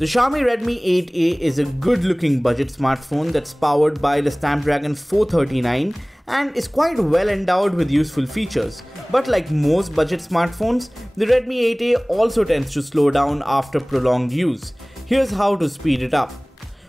The Xiaomi Redmi 8A is a good looking budget smartphone that's powered by the Snapdragon 439 and is quite well endowed with useful features. But like most budget smartphones, the Redmi 8A also tends to slow down after prolonged use. Here's how to speed it up.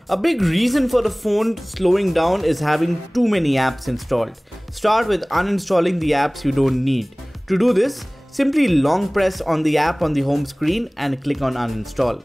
A big reason for the phone slowing down is having too many apps installed. Start with uninstalling the apps you don't need. To do this, simply long press on the app on the home screen and click on uninstall.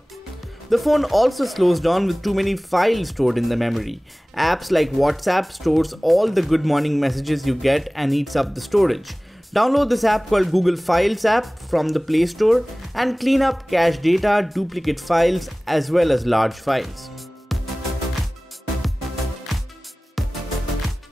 The phone also slows down with too many files stored in the memory. Apps like WhatsApp stores all the good morning messages you get and eats up the storage. Download this app called Google Files app from the Play Store and clean up cache data, duplicate files as well as large files.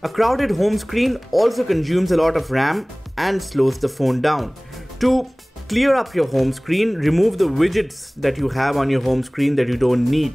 A crowded home screen also consumes a lot of RAM and slows the phone down. To Clear up your home screen, remove the widgets that you have on your home screen that you don't need.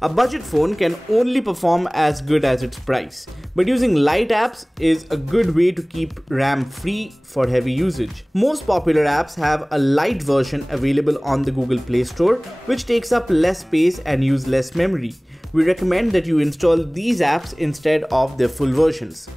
A budget phone can only perform as good as its price, but using light apps is a good way to keep RAM free for heavy usage. Most popular apps have a light version available on the Google Play Store, which takes up less space and use less memory. We recommend that you install these apps instead of their full versions.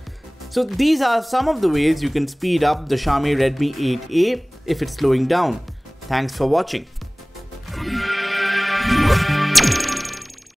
So these are some of the ways you can speed up the Xiaomi Redmi 8A if it's slowing down. Thanks for watching.